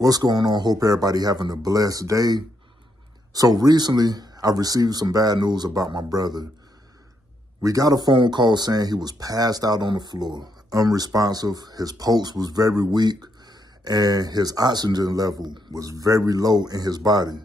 What's going on? Hope everybody having a blessed day. So recently, I received some bad news about my brother. We got a phone call saying he was passed out on the floor, unresponsive. His pulse was very weak and his oxygen level was very low in his body.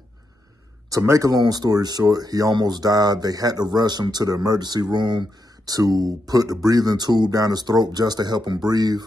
To make a long story short, he almost died. They had to rush him to the emergency room to put the breathing tube down his throat just to help him breathe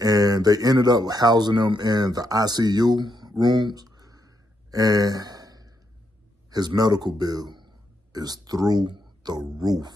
and they ended up housing him in the ICU rooms. And his medical bill is through the roof.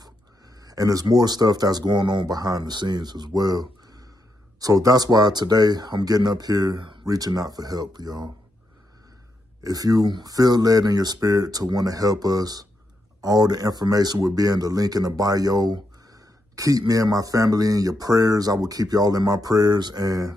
And there's more stuff that's going on behind the scenes as well. So that's why today I'm getting up here reaching out for help, y'all. If you feel led in your spirit to want to help us, all the information will be in the link in the bio keep me and my family in your prayers. I will keep y'all in my prayers. And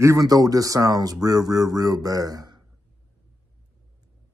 even though this sounds real, real, real bad,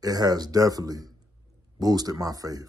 it has definitely boosted my faith.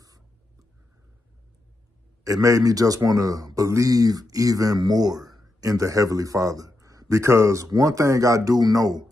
It made me just want to believe even more in the Heavenly Father. Because one thing I do know,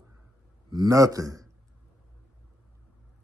nothing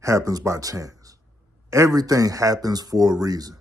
happens by chance. Everything happens for a reason.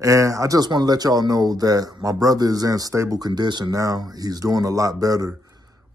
And I just want to let y'all know that my brother is in stable condition now. He's doing a lot better,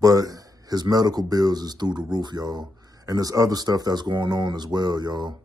but his medical bills is through the roof, y'all. And there's other stuff that's going on as well, y'all.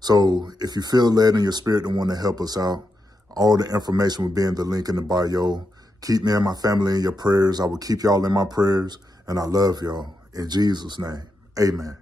So if you feel led in your spirit to want to help us out, all the information will be in the link in the bio. Keep me and my family in your prayers. I will keep y'all in my prayers. And I love y'all. In Jesus' name, amen.